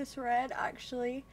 This red actually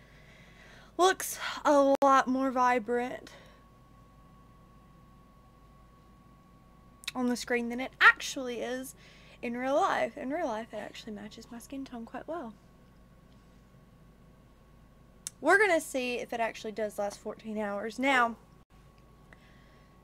looks a lot more vibrant on the screen than it actually is in real life. In real life, it actually matches my skin tone quite well. We're going to see if it actually does last 14 hours. Now,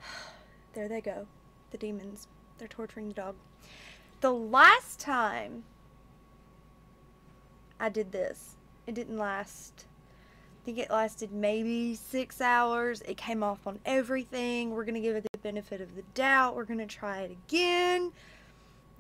there they go. The demons. They're torturing the dog. The last time I did this, it didn't last. I think it lasted maybe six hours. It came off on everything. We're going to give it the benefit of the doubt. We're going to try it again.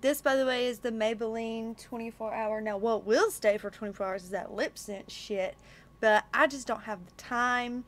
This, by the way, is the Maybelline 24 hour. Now, what will stay for 24 hours is that Lip Sense shit. But I just don't have the time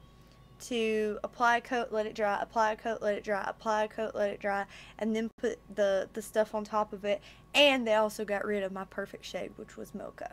to apply a coat, let it dry, apply a coat, let it dry, apply a coat, let it dry, and then put the, the stuff on top of it. And they also got rid of my perfect shade, which was mocha.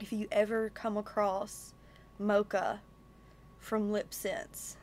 If you ever come across mocha from Lip Sense,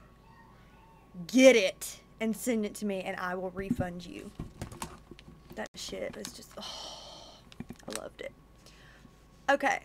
get it and send it to me and I will refund you. That shit is just, oh, I loved it. Okay.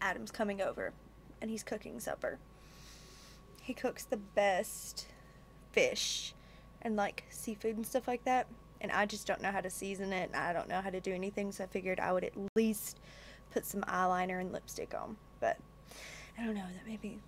Adam's coming over and he's cooking supper. He cooks the best fish and like seafood and stuff like that. And I just don't know how to season it and I don't know how to do anything, so I figured I would at least put some eyeliner and lipstick on. But I don't know, that maybe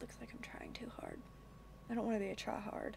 looks like I'm trying too hard. I don't want to be a try hard.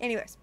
Anyways,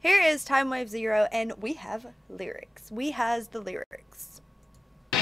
here is Timewave Zero, and we have lyrics. We has the lyrics. All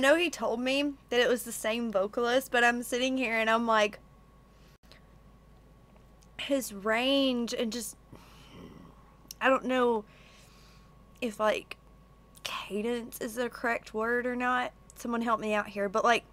I know he told me that it was the same vocalist, but I'm sitting here and I'm like, his range and just, I don't know if like cadence is the correct word or not. Someone help me out here, but like,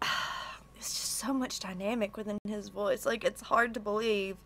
it's just so much dynamic within his voice. Like, it's hard to believe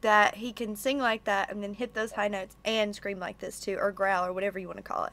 that he can sing like that and then hit those high notes and scream like this too, or growl, or whatever you want to call it.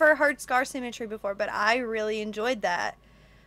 Never heard scar symmetry before, but I really enjoyed that.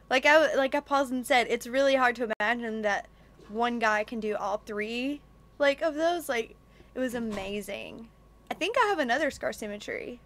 Like I like I paused and said, it's really hard to imagine that one guy can do all three like of those. Like it was amazing. I think I have another scar symmetry.